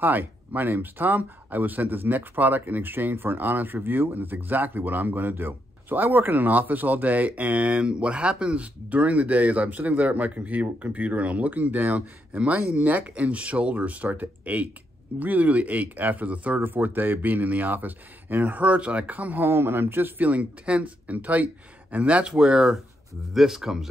Hi, my name's Tom. I was sent this next product in exchange for an honest review, and it's exactly what I'm going to do. So I work in an office all day, and what happens during the day is I'm sitting there at my computer and I'm looking down, and my neck and shoulders start to ache, really, really ache after the third or fourth day of being in the office, and it hurts, and I come home and I'm just feeling tense and tight, and that's where this comes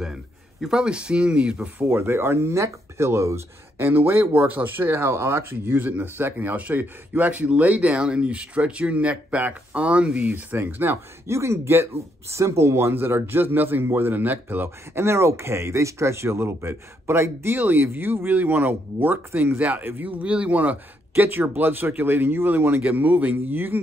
in. You've probably seen these before. They are neck pillows. And the way it works, I'll show you how, I'll actually use it in a second. I'll show you, you actually lay down and you stretch your neck back on these things. Now, you can get simple ones that are just nothing more than a neck pillow, and they're okay. They stretch you a little bit. But ideally, if you really want to work things out, if you really want to get your blood circulating, you really want to get moving, you can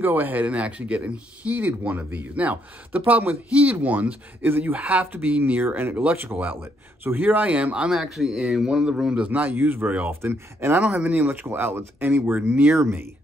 go ahead and actually get a heated one of these. Now, the problem with heated ones is that you have to be near an electrical outlet. So here I am, I'm actually in one of the rooms that's not used very often, and I don't have any electrical outlets anywhere near me.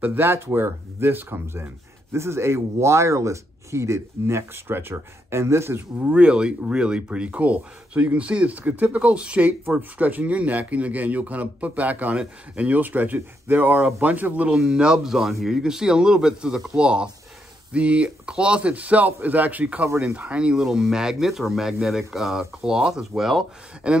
But that's where this comes in. This is a wireless heated neck stretcher. And this is really, really pretty cool. So you can see it's a typical shape for stretching your neck. And again, you'll kind of put back on it and you'll stretch it. There are a bunch of little nubs on here. You can see a little bit through the cloth. The cloth itself is actually covered in tiny little magnets or magnetic uh, cloth as well. And then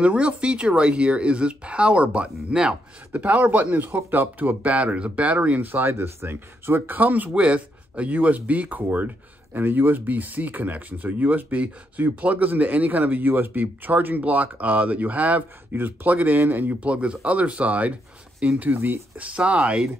the real feature right here is this power button. Now, the power button is hooked up to a battery. There's a battery inside this thing. So it comes with a USB cord and a USB-C connection. So USB, so you plug this into any kind of a USB charging block uh, that you have. You just plug it in and you plug this other side into the side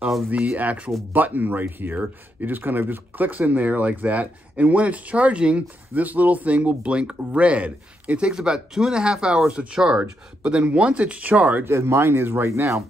of the actual button right here. It just kind of just clicks in there like that. And when it's charging, this little thing will blink red. It takes about two and a half hours to charge, but then once it's charged, as mine is right now,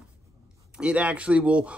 it actually will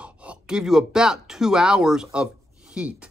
give you about two hours of heat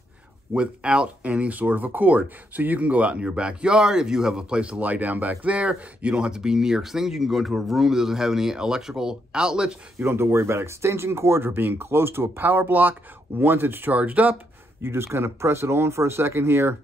without any sort of a cord. So you can go out in your backyard. If you have a place to lie down back there, you don't have to be near things. You can go into a room that doesn't have any electrical outlets. You don't have to worry about extension cords or being close to a power block. Once it's charged up, you just kind of press it on for a second here.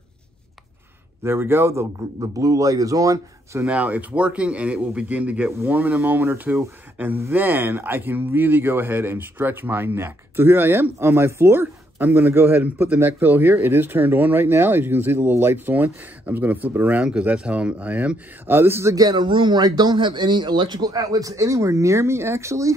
There we go. The, the blue light is on. So now it's working and it will begin to get warm in a moment or two. And then I can really go ahead and stretch my neck. So here I am on my floor. I'm going to go ahead and put the neck pillow here. It is turned on right now. As you can see, the little light's on. I'm just going to flip it around because that's how I'm, I am. Uh, this is, again, a room where I don't have any electrical outlets anywhere near me, actually.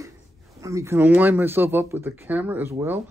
Let me kind of line myself up with the camera as well.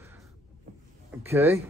Okay.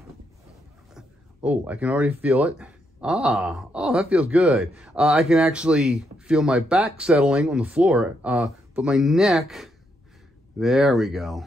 Oh, I can already feel it. Ah, oh, that feels good. Uh, I can actually feel my back settling on the floor, uh, but my neck, there we go.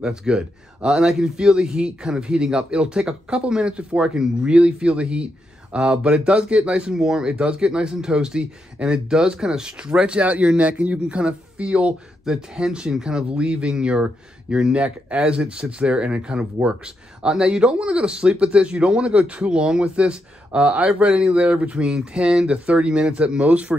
That's good. Uh, and I can feel the heat kind of heating up. It'll take a couple minutes before I can really feel the heat, uh, but it does get nice and warm. It does get nice and toasty, and it does kind of stretch out your neck, and you can kind of feel the tension kind of leaving your, your neck as it sits there and it kind of works. Uh, now, you don't want to go to sleep with this. You don't want to go too long with this. Uh, I've read anywhere between 10 to 30 minutes at most for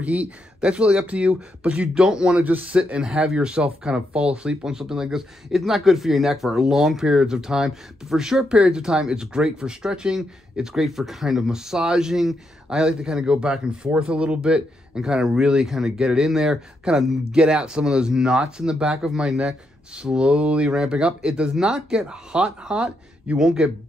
heat. That's really up to you, but you don't want to just sit and have yourself kind of fall asleep on something like this. It's not good for your neck for long periods of time, but for short periods of time, it's great for stretching. It's great for kind of massaging. I like to kind of go back and forth a little bit and kind of really kind of get it in there, kind of get out some of those knots in the back of my neck, slowly ramping up. It does not get hot, hot. You won't get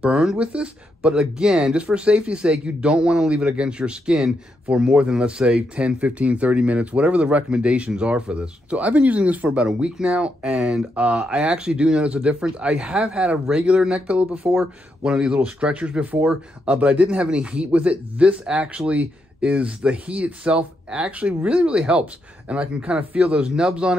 burned with this, but again, just for safety's sake, you don't want to leave it against your skin for more than, let's say, 10, 15, 30 minutes, whatever the recommendations are for this. So I've been using this for about a week now, and uh, I actually do notice a difference. I have had a regular neck pillow before, one of these little stretchers before, uh, but I didn't have any heat with it. This actually is the heat itself actually really, really helps. And I can kind of feel those nubs on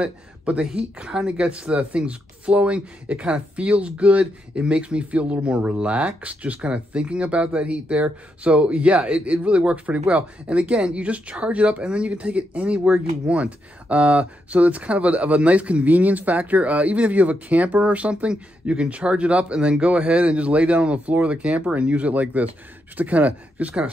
it, but the heat kind of gets the things flowing. It kind of feels good. It makes me feel a little more relaxed, just kind of thinking about that heat there. So yeah, it, it really works pretty well. And again, you just charge it up and then you can take it anywhere you want. Uh, so it's kind of a, of a nice convenience factor. Uh, even if you have a camper or something, you can charge it up and then go ahead and just lay down on the floor of the camper and use it like this, just to kind of just kind of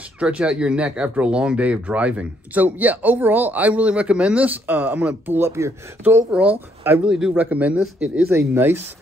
stretch out your neck after a long day of driving. So yeah, overall, I really recommend this. Uh, I'm going to pull up here. So overall, I really do recommend this. It is a nice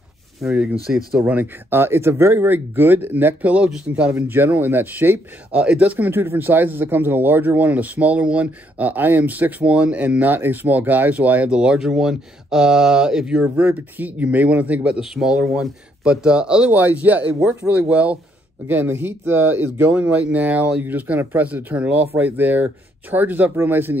There you can see it's still running. Uh, it's a very, very good neck pillow, just in kind of in general in that shape. Uh, it does come in two different sizes. It comes in a larger one and a smaller one. Uh, I am 6'1 and not a small guy, so I have the larger one. Uh, if you're very petite, you may want to think about the smaller one. But uh, otherwise, yeah, it works really well. Again, the heat uh, is going right now. You just kind of press it to turn it off right there. Charges up real nice and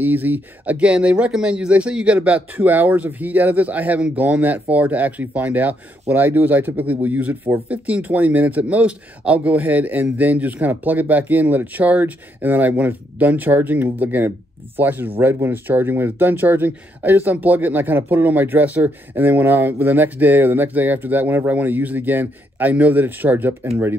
easy. Again, they recommend you, they say you get about two hours of heat out of this. I haven't gone that far to actually find out. What I do is I typically will use it for 15, 20 minutes at most. I'll go ahead and then just kind of plug it back in, let it charge. And then I, when it's done charging, again, it flashes red when it's charging. When it's done charging, I just unplug it and I kind of put it on my dresser. And then when I, the next day or the next day after that, whenever I want to use it again, I know that it's charged up and ready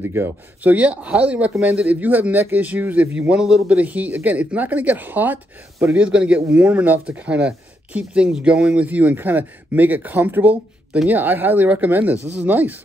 to go. So yeah, highly recommend it. If you have neck issues, if you want a little bit of heat, again, it's not going to hot, but it is going to get warm enough to kind of keep things going with you and kind of make it comfortable, then yeah, I highly recommend this. This is nice.